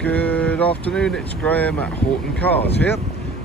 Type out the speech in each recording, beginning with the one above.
Good afternoon, it's Graham at Horton Cars here.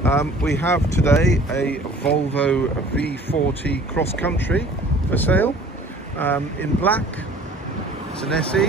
Um, we have today a Volvo V40 Cross Country for sale um, in black. It's an SE,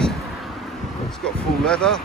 it's got full leather,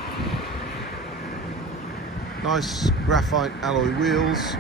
nice graphite alloy wheels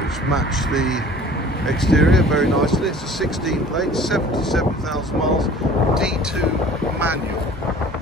which match the exterior very nicely. It's a 16 plate, 77,000 miles, D2 manual.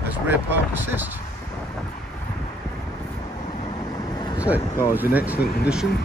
Has rear park assist. So, car is in excellent condition.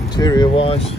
Interior wise,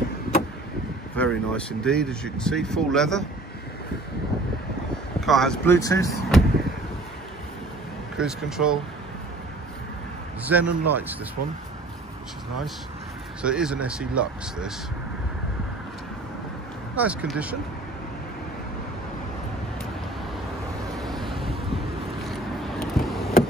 very nice indeed, as you can see, full leather. Car has Bluetooth, cruise control, xenon lights this one, which is nice. So it is an SE Lux this. Nice condition.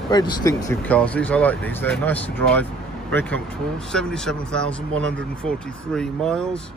Very distinctive cars these, I like these, they're nice to drive, very comfortable, 77,143 miles,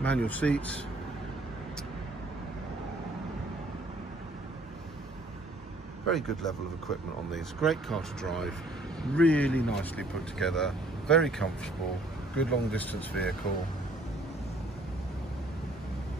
manual seats, very good level of equipment on these, great car to drive, really nicely put together, very comfortable, good long distance vehicle,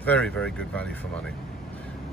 very, very good value for money.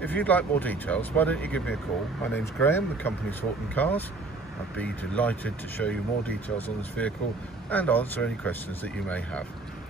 If you'd like more details, why don't you give me a call? My name's Graham, the company's Horton Cars. I'd be delighted to show you more details on this vehicle and answer any questions that you may have.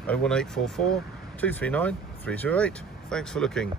01844 239 308. Thanks for looking.